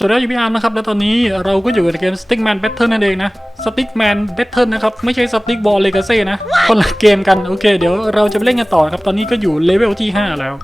สวัสดีครับอยู่พี่อาร์มนะครับ และตอนนี้เราก็อยู่ในเกม Stickman Battle นั่นเองนะ Stickman Battle นะครับ ไม่ใช่ Stick Ball Legacy นะ คนละเกมกัน โอเค เดี๋ยวเราจะไปเล่นกันต่อครับ ตอนนี้ก็อยู่เลเวลที่ 5 แล้ว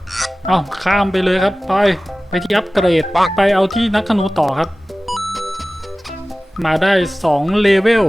เอาข้ามไปเลยครับ ไป ไปที่อัปเกรด ไปเอาที่นักธนูต่อครับ มาได้2เลเวล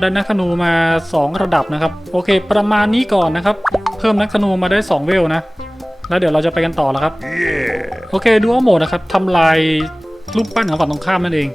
ได้นักธนูมา 2 ระดับนะครับ โอเค ประมาณนี้ก่อนนะครับ เพิ่มนักธนูมาได้ 2 เวลนะ แล้วเดี๋ยวเราจะไปกันต่อแล้วครับโอเคดูว่าโหมดนะครับทำลาย รูปปั้นของฝั่งตรงข้ามนั่นเอง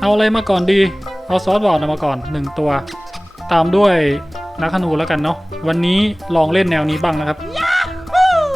เอาอะไรมาก่อนดี เอาซอสบอร์ดมาก่อน 1 ตัว ตามด้วยนักธนูแล้วกันเนาะ วันนี้ลองเล่นแนวนี้บ้างนะครับ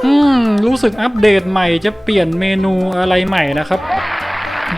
อืม รู้สึกอัปเดตใหม่จะเปลี่ยนเมนูอะไรใหม่นะครับ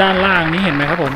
ด้านล่างนี้เห็นไหมครับผม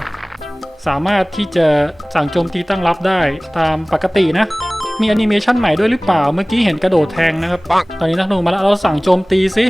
สามารถที่จะสั่งโจมตีตั้งรับได้ตามปกตินะ มีแอนิเมชันใหม่ด้วยหรือเปล่า เมื่อกี้เห็นกระโดดแทงนะครับ ตอนนี้นักธนูมาแล้วเราสั่งโจมตีสิ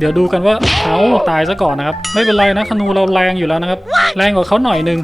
เดี๋ยวดูกันว่าเอาตายซะก่อนนะครับ ไม่เป็นไรนะธนูเราแรงอยู่แล้วนะครับ แรงกว่าเขาหน่อยหนึง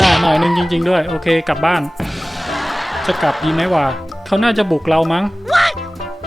อ่าหน่อยหนึงจริง ๆ ด้วย โอเคกลับบ้าน จะกลับดีไหมวะเขาน่าจะบุกเรามั้ง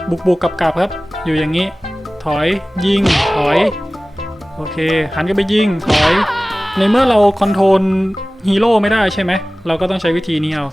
บุกบุกกลับกลับครับ อยู่อย่างนี้ ถอยยิงถอย โอเค หันกันไปยิงถอย ในเมื่อเราคอนโทรลฮีโร่ไม่ได้ใช่ไหม เราก็ต้องใช้วิธีนี้เอา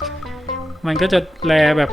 มันก็จะแลแบบ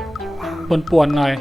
ป่วนๆหน่อย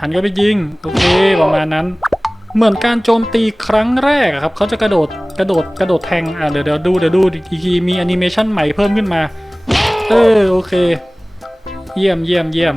หันกันไปยิง โอเค ประมาณนั้น เหมือนการโจมตีครั้งแรกครับเขาจะกระโดดกระโดดกระโดดแทงอะเดี๋ยวเดี๋ยวดูเดี๋ยวดูอีกทีมีแอนิเมชันใหม่เพิ่มขึ้นมา เออโอเค เยี่ยมเยี่ยมเยี่ยม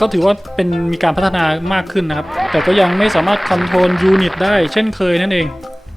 ก็ถือว่าเป็นมีการพัฒนามากขึ้นนะครับ แต่ก็ยังไม่สามารถคอนโทรลยูนิตได้เช่นเคยนั่นเอง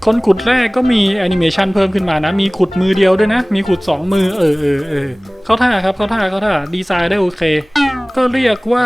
คนขุดแรกก็มีแอนิเมชันเพิ่มขึ้นมานะ มีขุดมือเดียวด้วยนะ มีขุด 2 มือเออเออเออเข้าท่าครับเข้าท่าเข้าท่าดีไซน์ได้โอเค ก็เรียกว่า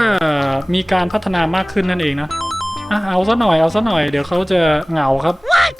มีการพัฒนามากขึ้นนั่นเองนะ อะเอาซะหน่อยเอาซะหน่อยเดี๋ยวเขาจะเหงาครับ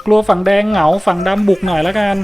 กลัวฝั่งแดงเหงาฝั่งดำบุกหน่อยละกัน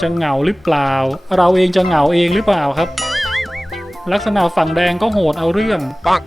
จะเหงาหรือเปล่า เราเองจะเหงาเองหรือเปล่าครับ ลักษณะฝั่งแดงก็โหดเอาเรื่อง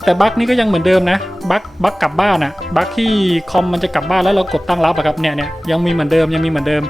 แต่บั๊กนี่ก็ยังเหมือนเดิมนะ บั๊กบั๊กกลับบ้านอะบั๊กที่คอมมันจะกลับบ้านแล้วเรากดตั้งรับอะครับเนี่ยเนี่ยยังมีเหมือนเดิมยังมีเหมือนเดิม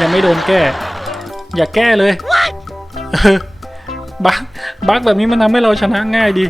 ยังไม่โดนแก้ อย่าแก้เลยเออบั๊กบั๊กแบบนี้มันทำให้เราชนะง่ายดี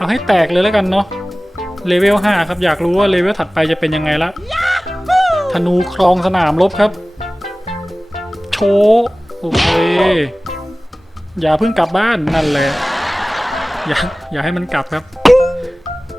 เอาให้แตกเลยแล้วกันเนาะเลเวล5ครับ อยากรู้ว่าเลเวลถัดไปจะเป็นยังไงละธนูครองสนามรบครับ โชว์โอเคอย่าเพิ่งกลับบ้านนั่นแหละอย่าอย่าให้มันกลับครับ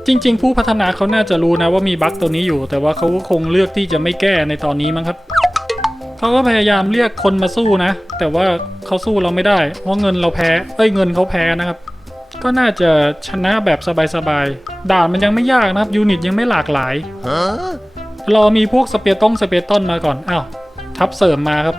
จริง ๆ ผู้พัฒนาเขาน่าจะรู้นะว่ามีบั๊กตัวนี้อยู่ แต่ว่าเขาก็คงเลือกที่จะไม่แก้ในตอนนี้มั้งครับเขาก็พยายามเรียกคนมาสู้นะ แต่ว่าเขาสู้เราไม่ได้ เพราะเงินเราแพ้เอ้ยเงินเขาแพ้นะครับ ก็น่าจะชนะแบบสบายๆ ด่านมันยังไม่ยากนะครับ ยูนิตยังไม่หลากหลายรอมีพวกสเปียต้องสเปียต้นมาก่อน อ้าว ทับเสริมมาครับ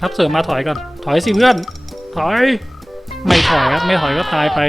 ทับเสริมมาถอยก่อน ถอยสิเพื่อน ถอย ไม่ถอยครับ ไม่ถอยก็ตายไป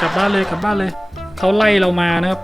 กลับบ้านเลยกลับบ้านเลย เขาไล่เรามานะครับ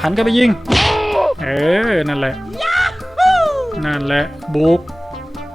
หันกันไปยิง เออ นั่นแหละ นั่นแหละ บุก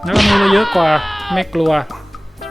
นักมวยเราเยอะกว่า ไม่กลัว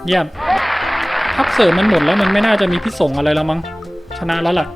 เยี่ยม ทับเสริมมันหมดแล้วมันไม่น่าจะมีพิษสงอะไรแล้วมั้งชนะแล้วล่ะ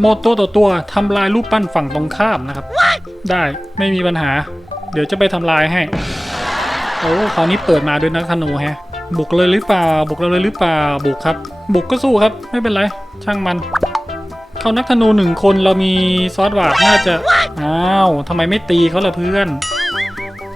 โมดตัวต่อตัวทำลายรูปปั้นฝั่งตรงข้ามนะครับ ได้ไม่มีปัญหา เดี๋ยวจะไปทำลายให้โอ้คราวนี้เปิดมาด้วยนักธนูแฮะ บุกเลยหรือเปล่า บุกเราเลยหรือเปล่าบุกครับ บุกก็สู้ครับ ไม่เป็นไร ช่างมัน เขานักธนูหนึ่งคนเรามีซอสหวาดน่าจะอ้าวทำไมไม่ตีเขาล่ะเพื่อน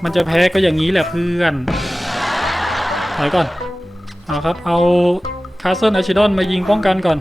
มันจะแพ้ก็อย่างนี้แหละเพื่อน ถอยก่อน เอาครับ เอาคาสเซิลอาชิดอนมายิงป้องกันก่อน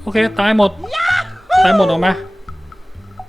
โอเค ตายหมด ตายหมดออกมา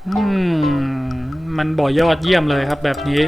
อืมมันบ่อยอดเยี่ยมเลยครับแบบนี้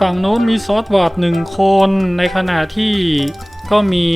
ฝั่งโน้นมีซอสวอร์ดหนึ่งคนในขณะที่ก็มี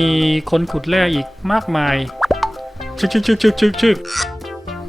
คนขุดแร่อีกมากมาย ชึกชึกชึกชึกชึกชึก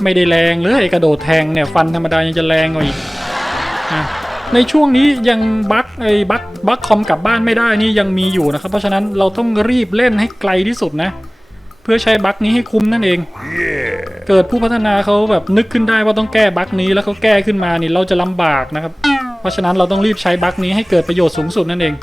ไม่ได้แรงเลยไอกระโดดแทงเนี่ย ฟันธรรมดายังจะแรงกว่าอีก ในช่วงนี้ยังบั๊กไอ้บั๊ก บั๊กคอมกลับบ้านไม่ได้นี่ยังมีอยู่นะครับ เพราะฉะนั้นเราต้องรีบเล่นให้ไกลที่สุดนะ เพื่อใช้บั๊กนี้ให้คุ้มนั่นเองเกิดผู้พัฒนาเขาแบบนึกขึ้นได้ว่าต้องแก้บั๊กนี้แล้วเขาแก้ขึ้นมานี่เราจะลำบากนะครับ เพราะฉะนั้นเราต้องรีบใช้บั๊กนี้ให้เกิดประโยชน์สูงสุดนั่นเอง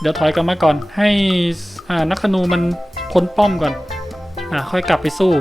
เดี๋ยวถอยกลับมาก่อน ให้อ่านักธนูมันพ้นป้อมก่อนอ่าค่อยกลับไปสู้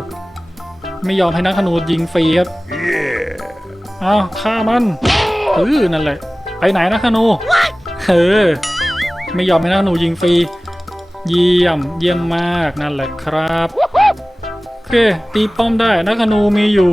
ไม่ยอมให้นักธนูยิงฟรีครับอ้าวฆ่ามันเออนั่นแหละไปไหนนักธนู เออ ไม่ยอมให้นักธนูยิงฟรี เยี่ยม เยี่ยมมาก นั่นแหละครับโอเค ตีป้อมได้ นักธนูมีอยู่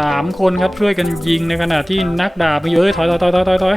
3 คนครับช่วยกันยิงในขณะที่นักดาบมีเยอะถอยถอยถอยถอยถอยถอย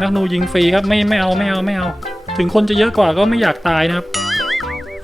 นักธนูยิงฟรีครับไม่ไม่เอาไม่เอาไม่เอา ถึงคนจะเยอะกว่าก็ไม่อยากตายนะครับ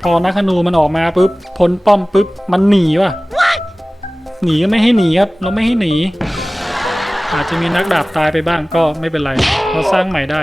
พอนักธนูมันออกมาปุ๊บพ้นป้อมปุ๊บมันหนีว่ะหนีก็ไม่ให้หนีครับ เราไม่ให้หนี อาจจะมีนักดาบตายไปบ้างก็ไม่เป็นไร เราสร้างใหม่ได้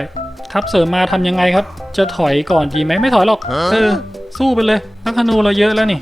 ทัพเสริมมาทำยังไงครับ จะถอยก่อนดีไหมไม่ถอยหรอก เออ สู้ไปเลยนักธนูเราเยอะแล้วนี่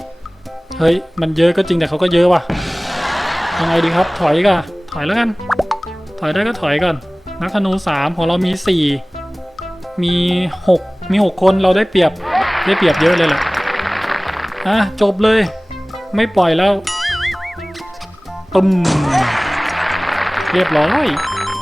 เฮ้ย มันเยอะก็จริงแต่เขาก็เยอะว่ะยังไงดีครับ ถอยก่ะถอยแล้วกัน ถอยได้ก็ถอยก่อน นักธนูสามของเรามีสี่มีหกมีหกคนเราได้เปรียบได้เปรียบเยอะเลยแหละอะจบเลย ไม่ปล่อยแล้วปึ้มเรียบร้อย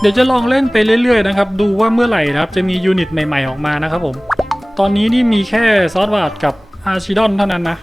เดี๋ยวจะลองเล่นไปเรื่อยๆนะครับ ดูว่าเมื่อไหร่นะครับ จะมียูนิตใหม่ๆออกมานะครับผม ตอนนี้นี่มีแค่ซอสวาดกับอาชิดอนเท่านั้นนะ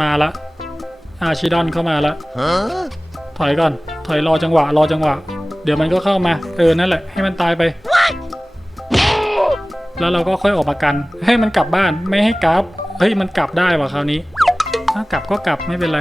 มาละ อาชิดอนเข้ามาล้วถอยก่อน ถอยรอจังหวะ รอจังหวะ เดี๋ยวมันก็เข้ามา เออ นั่นแหละ ให้มันตายไป แล้วเราก็ค่อยออกมากัน ให้มันกลับบ้าน ไม่ให้กลับ เฮ้ย มันกลับได้ว่ะคราวนี้ ถ้ากลับก็กลับไม่เป็นไร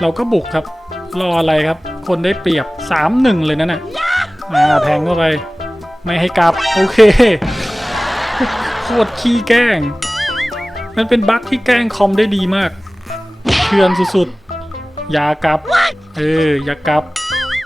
เราก็บุกครับ รออะไรครับ คนได้เปรียบ 3-1 เลยนั่นน่ะ อ่าแทงเข้าไป ไม่ให้กลับ โอเคโคตรขี้แกล้ง มันเป็นบั๊กที่แกล้งคอมได้ดีมากเถื่อนสุดๆ อย่ากลับ เออ อย่ากลับ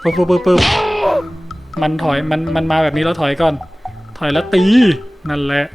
ปึ๊บปึ๊บปึ๊บปึ๊บมันถอยมันมันมาแบบนี้แล้วถอยก่อน ถอยแล้วตี นั่นแหละ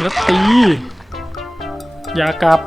แล้วตี อย่ากลับ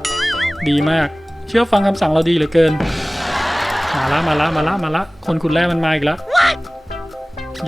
ดีมาก เชื่อฟังคำสั่งเราดีเหลือเกิน มาละมาละมาละมาละ คนคุณแรกมันมาอีกแล้ว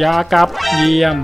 ยากับเยี่ยม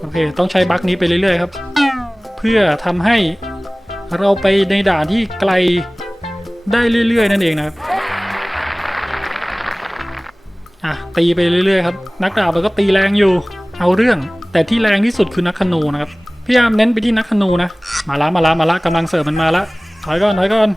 โอเค ต้องใช้บั๊กนี้ไปเรื่อยๆครับ เพื่อทำให้เราไปในด่านที่ไกลได้เรื่อยๆ นั่นเองนะครับอะตีไปเรื่อยๆครับ นักดาบเราก็ตีแรงอยู่ เอาเรื่อง แต่ที่แรงที่สุดคือนักธนูนะครับพยายามเน้นไปที่นักธนูนะ มาละมาละมาละกำลังเสริมมันมาละถอยก่อนถอยก่อน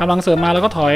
กำลังเสริมมาแล้วก็ถอย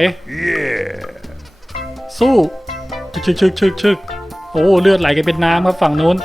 สู้ชึกชึกชึกชึกชึก โอ้เลือดไหลกันเป็นน้ำครับฝั่งนู้น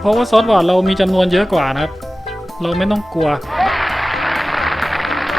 เพราะว่าซอสวอดเรามีจำนวนเยอะกว่านะครับ เราไม่ต้องกลัว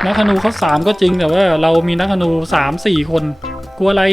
นักธนูเขาสามก็จริงแต่ว่าเรามีนักธนูสามสี่คน กลัวอะไร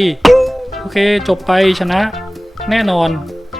โอเคจบไปชนะ แน่นอน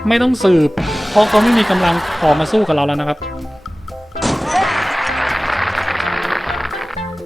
ไม่ต้องสืบ เพราะเขาไม่มีกำลังออกมาสู้กับเราแล้วนะครับ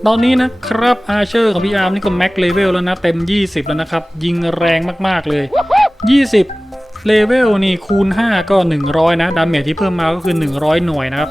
ตอนนี้นะครับอาเชอร์ของพี่อาร์มนี่ก็แม็กเลเวลแล้วนะ เต็ม 20 แล้วนะครับ ยิงแรงมากๆเลย 20 เลเวลนี่คูณ 5 ก็ 100 นะ ดาเมจที่เพิ่มมาก็คือ 100 หน่วยนะครับ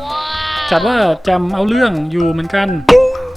จัดว่าจำเอาเรื่องอยู่เหมือนกัน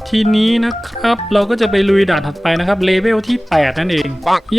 ทีนี้นะครับเราก็จะไปลุยด่านถัดไปนะครับเลเวลที่ 8 นั่นเอง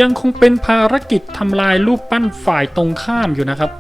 ยังคงเป็นภารกิจทำลายรูปปั้นฝ่ายตรงข้ามอยู่นะครับ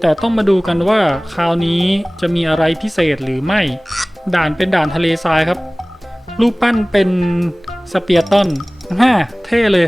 แต่ต้องมาดูกันว่าคราวนี้จะมีอะไรพิเศษหรือไม่ ด่านเป็นด่านทะเลทรายครับ รูปปั้นเป็นสเปียร์ตันฮ่าเท่เลย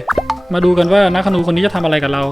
มาดูกันว่านักธนูคนนี้จะทำอะไรกับเรา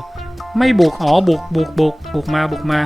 ไม่บุกอ๋อบุกบุกบุกบุกมาบุกมา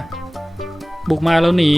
บุกมาแล้วหนี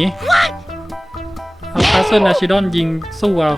เอาคาสเซิลอาชิดอนยิงสู้เอา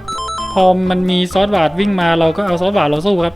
พอมันมีซอสบาดวิ่งมาเราก็เอาซอสบาดเราสู้ครับ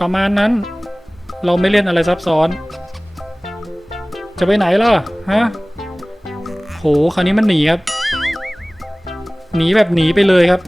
ประมาณนั้นเราไม่เล่นอะไรซับซ้อน จะไปไหนล่ะฮะโหคราวนี้มันหนีครับ หนีแบบหนีไปเลยครับ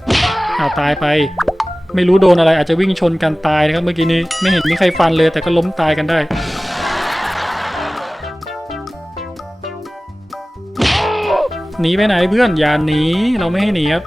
อ้าวตายไป ไม่รู้โดนอะไรอาจจะวิ่งชนกันตายนะครับเมื่อกี้นี้ไม่เห็นมีใครฟันเลย แต่ก็ล้มตายกันได้หนีไปไหนเพื่อนอย่าหนีเราไม่ให้หนีครับ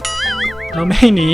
เราไม่ให้หนี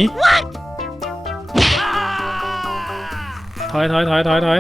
ถอยถอยถอยถอยถอย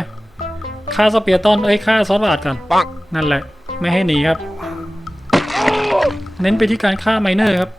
ฆ่าสเปียร์ตอนเอ้ยฆ่าซอสบาดก่อนนั่นแหละ ไม่ให้หนีครับ เน้นไปที่การฆ่าไมเนอร์ครับ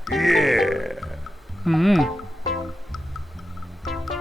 อืม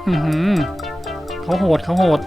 อืมเขาโหดเขาโหด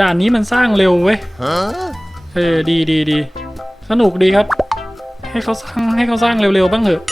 ด่านนี้มันสร้างเร็วเว้ยเออดีดีดีสนุกดีครับ ให้เขาสร้างให้เขาสร้างเร็วๆบ้างเถอะ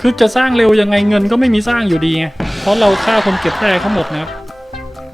คือจะสร้างเร็วยังไงเงินก็ไม่มีสร้างอยู่ดีไงเพราะเราฆ่าคนเก็บแร่เขาหมดนะครับ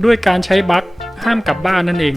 ด้วยการใช้บั๊กห้ามกลับบ้านนั่นเอง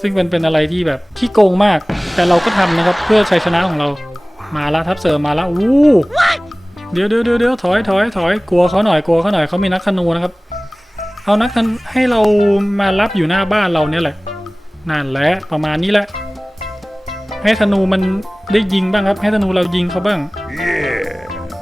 ซึ่งเป็นเป็นอะไรที่แบบที่โกงมาก แต่เราก็ทำนะครับเพื่อชัยชนะของเรามาแล้วทับเสริมมาแล้วอู้ เดี๋ยวเดี๋ยวเดี๋ยวถอยถอยถอยกลัวเขาหน่อยกลัวเขาหน่อยเขามีนักธนูนะครับ เอานักธนูให้เรามารับอยู่หน้าบ้านเราเนี่ยแหละนั่นแหละประมาณนี้แหละ ให้ธนูมันได้ยิงบ้างครับ ให้ธนูเรายิงเขาบ้าง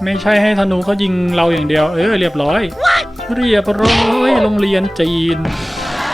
ไม่ใช่ให้ธนูเขายิงเราอย่างเดียว เออเรียบร้อย เรียบร้อยโรงเรียนจีน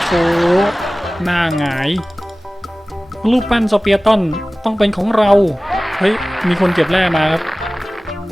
โชว์หน้าหงาย รูปปั้นสเปียร์ตันต้องเป็นของเรา เฮ้ย มีคนเก็บแร่มาครับ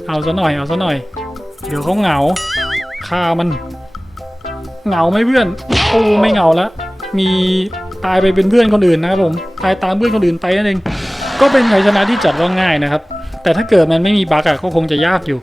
เอาซะหน่อยเอาซะหน่อย เดี๋ยวเขาเหงาฆ่ามัน เหงาไหมเพื่อนโอ้ไม่เหงาละมีตายไปเป็นเพื่อนคนอื่นนะครับผมตายตามเพื่อนคนอื่นไปนั่นเองก็เป็นชัยชนะที่จัดว่าง่ายนะครับ แต่ถ้าเกิดมันไม่มีบั๊กอะก็คงจะยากอยู่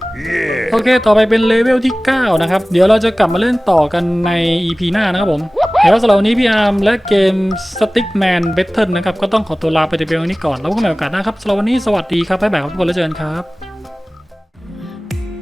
โอเค ต่อไปเป็นเลเวลที่ 9 นะครับ เดี๋ยวเราจะกลับมาเล่นต่อกันใน EP หน้านะครับผม เดี๋ยวสำหรับวันนี้พี่อาร์มและเกม Stickman Battle นะครับ ก็ต้องขอตัวลาไปแต่เพียงเท่านี้ก่อน แล้วพบกันใหม่โอกาสหน้าครับสำหรับวันนี้สวัสดีครับบ๊ายบายครับทุกคนแล้วเจอกันครับ